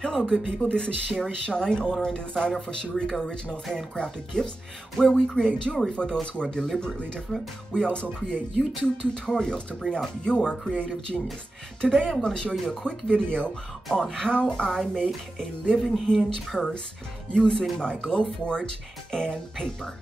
Hello, good people. This is Sherry Shine, owner and designer for Sherika Originals Handcrafted Gifts, where we create jewelry for those who are deliberately different. We also create YouTube tutorials to bring out your creative genius. Today, I'm going to show you a quick video on how I make a living hinge purse using my Glowforge and paper.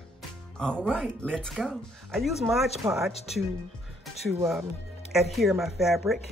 All right, let's go. I use Mod Podge to, to um, adhere my fabric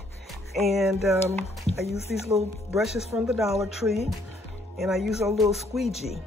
and um, I use these little brushes from the Dollar Tree and I use a little squeegee.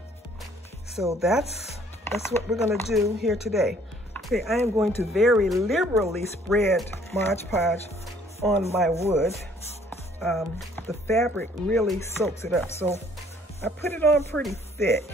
So that's, that's what we're gonna do here today. Okay, I am going to very liberally spread Mod Podge on my wood. Um, the fabric really soaks it up. So I put it on pretty thick.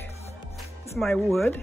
It's my wood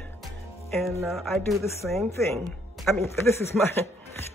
and uh, I do the same thing. I mean, this is my,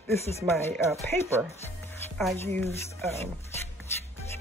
this is my uh, paper I use um,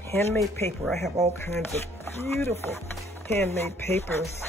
handmade paper. I have all kinds of beautiful handmade papers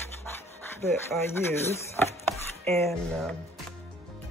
that I use. And um,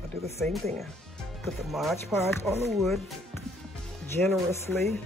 I do the same thing. I put the Mod Podge on the wood generously.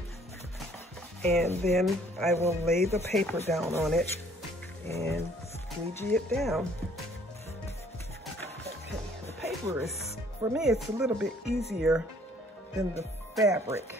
And then I will lay the paper down on it and squeegee it down. Okay, the paper is, for me, it's a little bit easier than the fabric.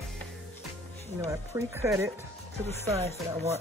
You know, I pre-cut it to the size that I want.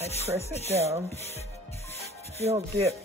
I press it down. You don't get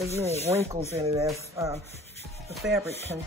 as many wrinkles in it as uh, the fabric can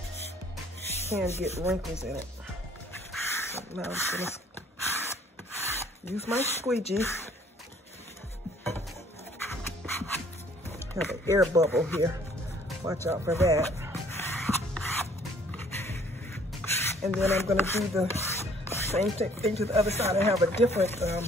can get wrinkles in it. So now I'm gonna use my squeegee. Have an air bubble here. Watch out for that. And then I'm gonna do the same thing to the other side. I have a different, um,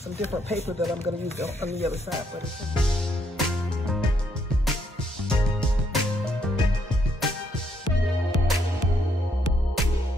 some different paper that I'm gonna use on the other side. But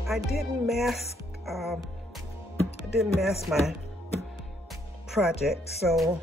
I didn't mask, um, I didn't mask my project, so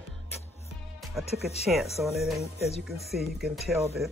I took a chance on it. And as you can see, you can tell that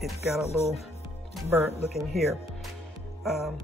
it got a little burnt looking here. Um,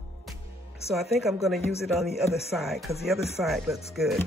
so I think I'm gonna use it on the other side because the other side looks good.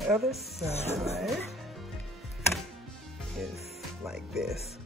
The other side is like this.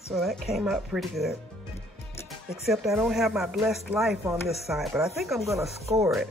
So that came out pretty good. Except I don't have my blessed life on this side, but I think I'm gonna score it.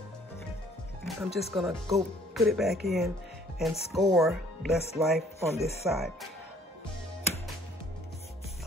I'm just gonna go put it back in and score blessed life on this side.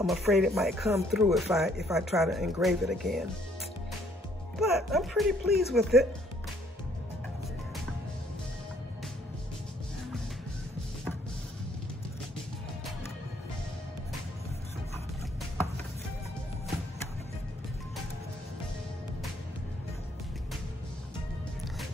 I'm afraid it might come through if I if I try to engrave it again but pretty pleased with it.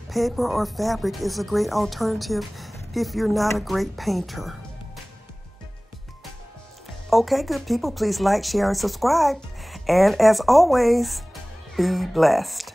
Paper or fabric is a great alternative if you're not a great painter. Okay, good people, please like, share, and subscribe. And as always, be blessed.